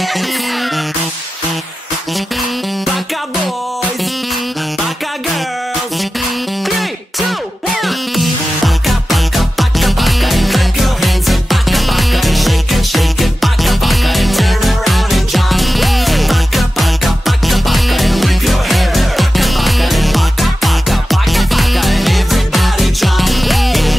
Yeah.